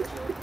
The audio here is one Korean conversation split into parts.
Gracias.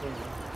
Thank you.